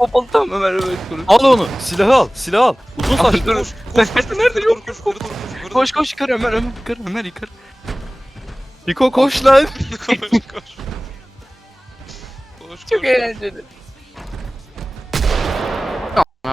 pompalı tamam Ömer Ömer konuş. Al onu. Silahı al. Silahı al. Uzun saçlı. dur. Nerede? nerede Yok, koş, koş, koş, koş, Koş koş yıkar Ömer Ömer yıkar Ömer yıkar. Niko koş lan. koş, koş. Koş, Çok koş. eğlenceli.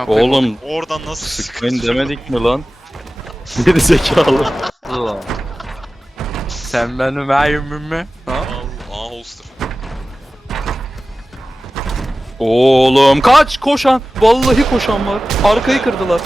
Oğlum Oradan nasıl sıkmayın demedik mi lan? Geri zekalı. Sen benim. Ha? Al, Aa holster. Oğlum kaç koşan. Vallahi koşan var. Arkayı kırdılar.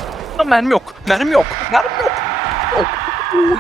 Mermi yok. Mermi yok. Mermi yok.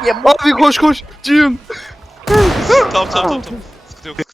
Yok. Abi koş koş. Cim. tamam tamam tamam. tamam. Sıkıntı yok yok.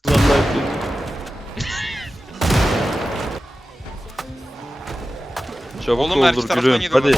Çabuk Oğlum, doldur gülüm. Hadi.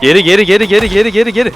Geri geri geri geri geri geri geri.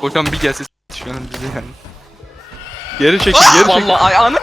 Hocam bir gelse şu an bize yani. Geri çekil geri çekil. Vallahi ay anı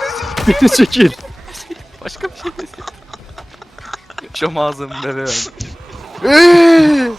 Geri çekil. başka bir şey desin. Yaşam ağzım bebe yani. Eee!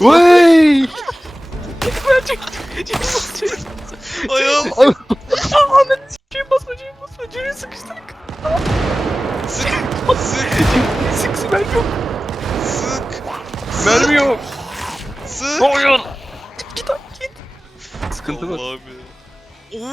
Vay! Ayağım. Ahmet s**eyim basma cüyüm basma cüyü sıkıştırdık. Sık. Sık. Sık sık mermi yok. Sık. Mermi yok. Sık. Abi git. Sıkıntı var.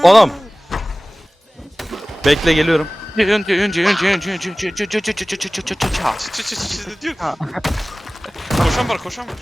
Anam. Bekle geliyorum. Çı çı çı çı ne diyor? Koşan var koşan var.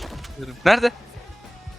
Nerede?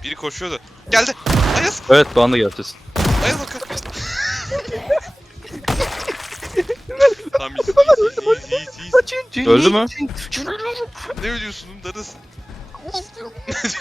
Biri koşuyordu. Geldi. Ayaz. Evet bana da gelsin. Ayaz bakın. Tamam Öldü mü? Ne ölüyorsun darız?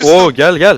Oo gel gel.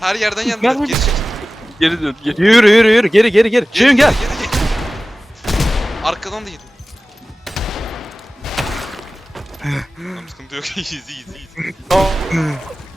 Her yerden gel. Geri çek. Geri dön geri. Yürü yürü yürü geri geri geri. Cim gel. Geri gel. Arkadan da yedim. Tamam sıkıntı yok. iyiyiz iyiyiz iyiyiz.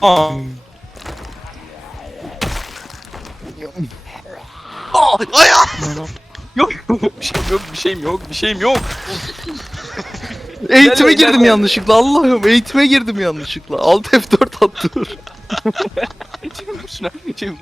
Aa. Aa! Ayağım. Yok bir şeyim yok bir şeyim yok bir şeyim yok. Eğitime girdim yanlışlıkla Allah'ım eğitime girdim yanlışlıkla. Alt F4 at dur. Cüyün şuna cüyün.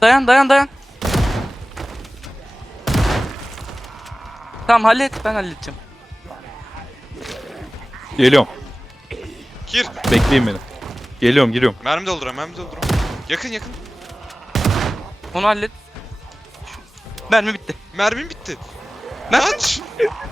Dayan dayan dayan. Tamam hallet ben halledeceğim. Geliyorum. Gir. Bekleyin beni. Geliyorum giriyorum. Mermi dolduran mermi dolduran. Yakın yakın. Onu hallet. Mermi bitti. Mermim bitti. Mermi- Kaç.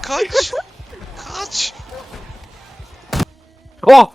Kaç. Kaç. Oh!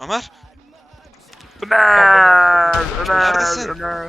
Ömer. Ömer, Neredesin? Ömer.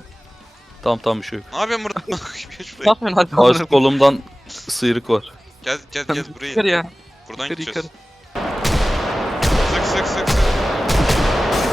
Tamam tamam bir şey yok. Ne yapıyorsun burada? Gel Ne şuraya. yapıyorsun hadi? Ağaç kolumdan sıyrık var. Gel gel gel buraya. Yukarı ya. Buradan yukarı, gideceğiz. Sık sık sık sık.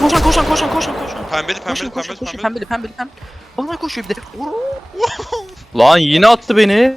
Koşan koşan koşan koşan koşan. Pembeli Koşun pembeli koşun pembeli koşun pembeli. pembeli pembeli pembeli. Bana koşuyor bir de. Vuruu. Lan yine attı beni.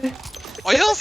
Ayaz.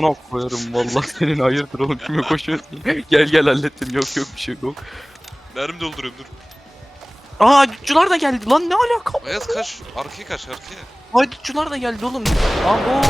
Buna koyarım vallahi senin hayırdır oğlum kime koşuyorsun? gel gel hallettim yok yok bir şey yok. Mermi dolduruyorum dur. Aa güççüler da geldi lan ne alaka? Ayaz kaç. Arkaya kaç arkaya. Haydutçular da geldi oğlum. Abo.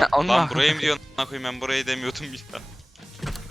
Ya, Allah. Lan buraya mı diyorsun? Koyayım ben burayı demiyordum ya.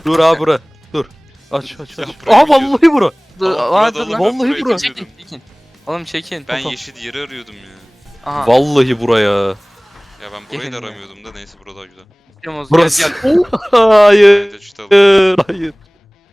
Dur abi bura. Dur. Aç aç Ya aç. buraya Aa mı vallahi bura. Dur, Aa, aa, burada dur oğlum, lan. ben Vallahi burayı bura. Çekin çekin. Oğlum çekin. Ben Tamam. yeşil yeri arıyordum ya. Aha. Vallahi buraya. Ya ben burayı da Gelin ya. aramıyordum da neyse burada daha güzel. Gel, Burası. Gel, gel. Hayır. Evet, işte alalım. Hayır.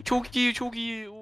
Çok iyi çok iyi. Of.